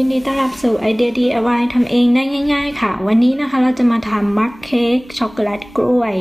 ยินดีต้อนรับสู่ไอเดีย DIY ทำเองได้ง่าย ๆ ค่ะ วันนี้นะคะเราจะมาทำมัคเค้กช็อกโกแลตกล้วย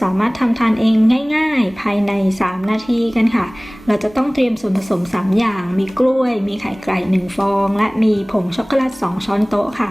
สามารถทำทานเองง่ายๆ ภายใน 3 นาทีกันค่ะ เราจะต้องเตรียมส่วนผสม 3 อย่าง มีกล้วย มีไข่ไก่1ฟอง และมีผงช็อกโกแลต 2 ช้อนโต๊ะค่ะ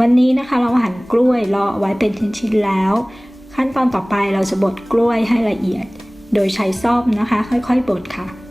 วันนี้นะคะเราหั่นกล้วยรอเอาไว้เป็นชิ้นๆแล้ว ขั้นตอนต่อไปเราจะบดกล้วยให้ละเอียด โดยใช้ซ่อมนะคะ ค่อยๆบดค่ะ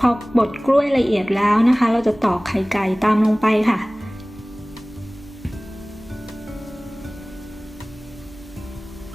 พอบดกล้วยละเอียดแล้วนะคะ เราจะตอกไข่ไก่ตามลงไปค่ะ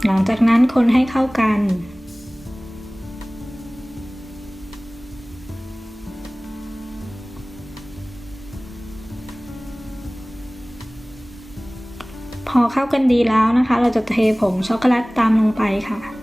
หลังจากนั้นคนให้เข้ากันพอเข้ากันดีแล้วนะคะ เราจะเทผงช็อกโกแลตตามลงไปค่ะ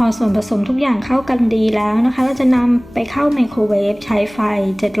พอส่วนผสมทุกอย่างเข้ากันดีแล้วนะคะ เราจะนำไปเข้าไมโครเวฟใช้ไฟ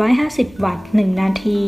750 วัตต์ 1 นาที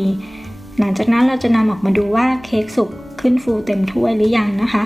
หลังจากนั้นเราจะนำออกมาดูว่าเค้กสุกขึ้นฟูเต็มถ้วยหรือยังนะคะ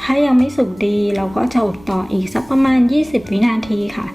ถ้ายังไม่สุกดีเราก็จะอบต่ออีกสักประมาณ 20 วินาทีค่ะ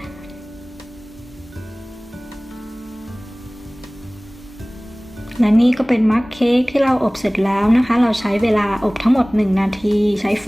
และนี่ก็เป็นมัคเค้กที่เราอบเสร็จแล้วนะคะ เราใช้เวลาอบทั้งหมด 1 นาที ใช้ไฟ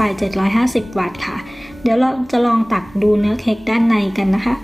750 วัตต์ค่ะ เดี๋ยวเราจะลองตักดูเนื้อเค้กด้านในกันนะคะ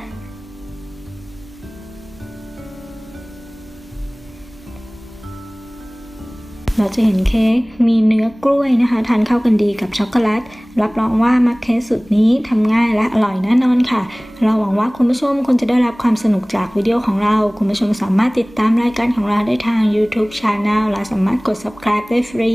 เราจะเห็นเค้กมีเนื้อกล้วยนะคะ ทานเข้ากันดีกับช็อกโกแลต รับรองว่ามัคเค้กสุดนี้ทำง่ายและอร่อยแน่นอนค่ะ เราหวังว่าคุณผู้ชมคงจะได้รับความสนุกจากวิดีโอของเรา คุณผู้ชมสามารถติดตามรายการของเราได้ทาง YouTube Channel และสามารถกด subscribe ได้ฟรี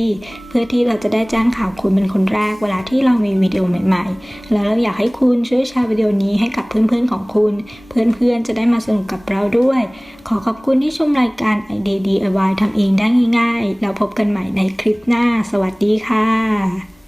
เพื่อที่เราจะได้แจ้งข่าวคุณเป็นคนแรกเวลาที่เรามีวิดีโอใหม่ๆ แล้วเราอยากให้คุณช่วยแชร์วิดีโอนี้ให้กับเพื่อนๆของคุณ เพื่อนๆจะได้มาสนุกกับเราด้วย ขอขอบคุณที่ชมรายการ ID DIY ทำเองได้ง่ายๆ แล้วพบกันใหม่ในคลิปหน้า สวัสดีค่ะ